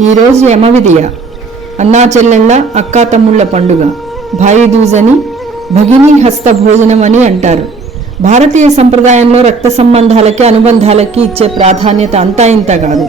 ఈరోజు యమవిదియ అన్నా చెల్లెళ్ళ అక్కా తమ్ముళ్ళ పండుగ. భాయిదూజ్ అని భగిని హస్త భోజనం అని అంటారు. భారతీయ సంప్రదాయంలో రక్త సంబంధాలకి అనుబంధాలకి ఇచ్చే ప్రాధాన్యత అంతా ఇంత కాదు.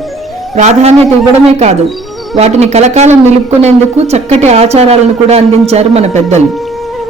ప్రాధాన్యత ఇవ్వడమే కాదు వాటిని కలకాలం నిలుపుకునేందుకు చక్కటి ఆచారాలను కూడా అందించారు మన పెద్దలు.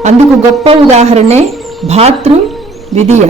అందుకు గొప్ప ఉదాహరణే భాతృ విధియ.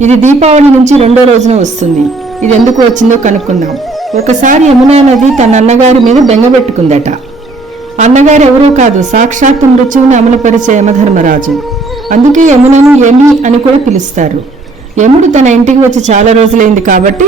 ఇది దీపావళి నుంచి రెండో రోజున వస్తుంది. ఇది ఎందుకు వచ్చిందో కనుక్కుందాం. ఒకసారి యమునా నది తన అన్నగారి మీద బెంగబెట్టుకుందట అన్నగారు ఎవరో కాదు సాక్షాత్ మృత్యువుని అమలుపరిచే యమధర్మరాజు. అందుకే యమునను యమి అని కూడా పిలుస్తారు. యముడు తన ఇంటికి వచ్చి చాలా రోజులైంది కాబట్టి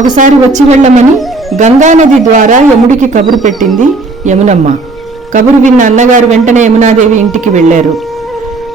ఒకసారి వచ్చి వెళ్ళమని గంగానది ద్వారా యముడికి కబురు పెట్టింది యమునమ్మ. కబురు విన్న అన్నగారు వెంటనే యమునాదేవి ఇంటికి వెళ్ళారు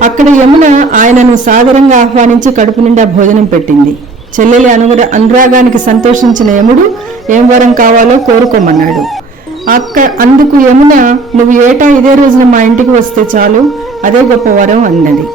అక్కడ యమున ఆయనను సాదరంగా ఆహ్వానించి కడుపు నిండా భోజనం పెట్టింది. చెల్లెలి అనుగుడు అనురాగానికి సంతోషించిన యముడు ఏం వరం కావాలో కోరుకోమన్నాడు. అక్క అందుకు యమున నువ్వు ఏటా ఇదే రోజున మా ఇంటికి వస్తే చాలు? అదే గొప్ప వరం అన్నది.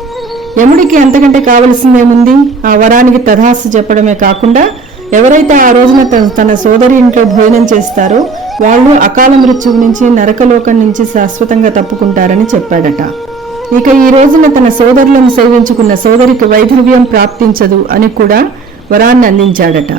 యముడికి అంతకంటే కావలసిందేముంది? ఆ వరానికి తథాస్తు చెప్పడమే కాకుండా ఎవరైతే ఆ రోజున తన- తన సోదరి ఇంట్లో భోజనం చేస్తారో వాళ్ళు అకాల మృత్యువు నుంచి నరకలోకం నుంచి శాశ్వతంగా తప్పుకుంటారని చెప్పాడట. ఇక ఈ రోజున తన సోదరులను సేవించుకున్న సోదరికి వైధవ్యం ప్రాప్తించదు అని కూడా వరాన్ని అందించాడట.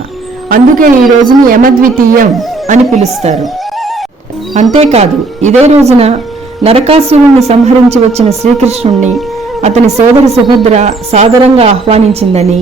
అందుకే ఈ రోజుని యమద్వితీయం అని పిలుస్తారు. అంతేకాదు ఇదే రోజున నరకాసురుణ్ణి సంహరించి వచ్చిన శ్రీకృష్ణుణ్ణి అతని సోదరి సుభద్ర సాదరంగా ఆహ్వానించిందని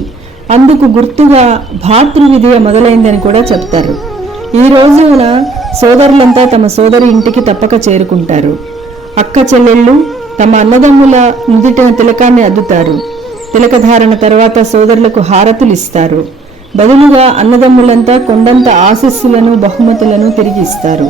అందుకు గుర్తుగా భాతృవిధియ మొదలైందని కూడా చెప్తారు. ఈ రోజున సోదరులంతా తమ సోదరి ఇంటికి తప్పక చేరుకుంటారు. అక్క చెల్లెళ్ళు తమ అన్నదమ్ముల నుదుటిన తిలకాన్ని అద్దుతారు. తిలకధారణ తర్వాత సోదరులకు హారతులు ఇస్తారు బదులుగా అన్నదమ్ములంతా కొండంత ఆశస్సులను బహుమతులను తిరిగి ఇస్తారు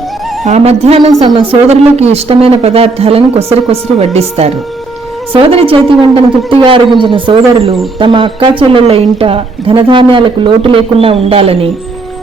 ఆ మధ్యాహ్నం తమ సోదరులకు ఇష్టమైన పదార్థాలను కొసరి కొసరి వడ్డిస్తారు. సోదరి చేతి వంటను తృప్తిగా అరిగించిన సోదరులు తమ అక్కా చెల్లెళ్ళ ఇంట ధనధాన్యాలకు లోటు లేకుండా ఉండాలని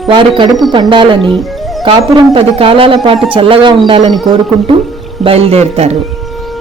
వారి కడుపు పండాలని కాపురం పది కాలాల పాటు చల్లగా ఉండాలని కోరుకుంటూ బయలుదేరుతారు.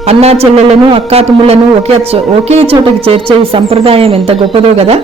అన్నా చెల్లెలను అక్కాతుములను ఒకే చో- ఒకే చోటకి చేర్చే ఈ సంప్రదాయం ఎంత గొప్పదో కదా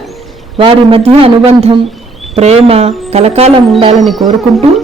వారి మధ్య అనుబంధం ప్రేమ కలకాలం ఉండాలని కోరుకుంటూ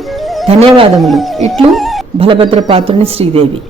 ధన్యవాదములు. ఇట్లు బలభద్ర పాత్రుని శ్రీదేవి.